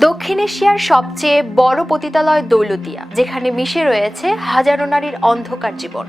দক্ষিণ এশিয়ার সবচেয়ে বড় পতিতালয় দৌলতিয়া, যেখানে মিশে রয়েছে হাজারো নারীর অন্ধকার জীবন।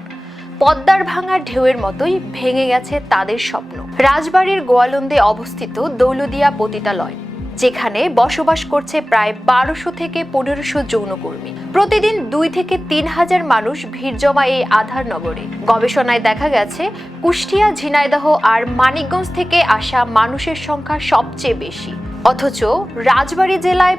পদ্মার ভাঙা ঢেউয়ের মতোই ভেঙে গেছে তাদের স্বপ্ন। রাজবাড়ির গোয়ালন্দে অবস্থিত দৌলদিয়া পতিতালয়, যেখানে বসবাস করছে প্রায় বারোশো থেকে পনেরোশো যৌনকর্মী। প্রতিদিন দুই থেকে তিন হাজার মানুষ ভিড় জমা এই আধার নগরে। গবেষণায় দেখা গেছে, কুষ্টিয়া, ঝিনাইদহ আর মানিকগঞ্জ থেকে আসা মানুষের সংখ্যা সবচেয়ে বেশি। অথচ রাজবাড়ী জেলায়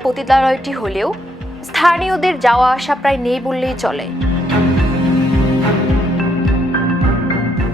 পতিতালয়টি হলেও স্থানীয়দের যাওয়া আসা প্রায় নেই বললেই চলে।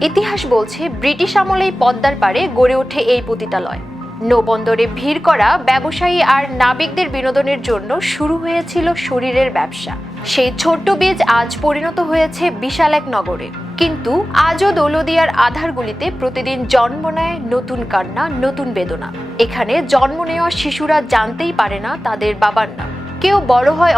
ইতিহাস বলছে, ব্রিটিশ আমলেই পদ্মার পাড়ে গড়ে ওঠে এই পতিতালয়। নৌবন্দরে ভিড় করা ব্যবসায়ী আর নাবিকদের বিনোদনের জন্য শুরু হয়েছিল শরীরের ব্যবসা। সেই ছোট্ট বীজ আজ পরিণত হয়েছে বিশাল এক নগরে। কিন্তু আজও দৌলদিয়ার আধারগুলিতে প্রতিদিন জন্ম নেয় নতুন কান্না, নতুন বেদনা। এখানে জন্ম নেওয়া শিশুরা জানতেই পারে না তাদের বাবার নাম। কেউ বড় হয়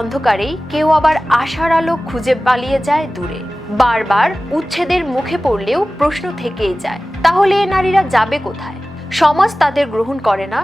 অন্ধকারেই, কেউ আবার আশার আলো খুঁজে পালিয়ে যায় দূরে। বারবার উচ্ছেদের মুখে পড়লেও প্রশ্ন থেকেই যায়, তাহলে এ নারীরা যাবে কোথায়? সমাজ তাদের গ্রহণ করে না।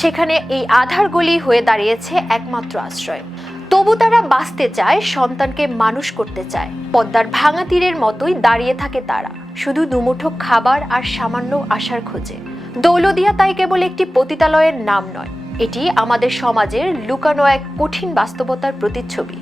সেখানে এই আধারগুলি হয়ে দাঁড়িয়েছে একমাত্র আশ্রয়। তবু তারা বাঁচতে চায়, সন্তানকে মানুষ করতে চায়। পদ্মার ভাঙা তীরের মতোই দাঁড়িয়ে থাকে তারা। শুধু দুমুঠো খাবার আর সামান্য আশার খোঁজে। দৌলদিয়া তাই কেবল একটি পতিতালয়ের নাম নয়। এটি আমাদের সমাজের লুকানো এক কঠিন বাস্তবতার প্রতিচ্ছবি।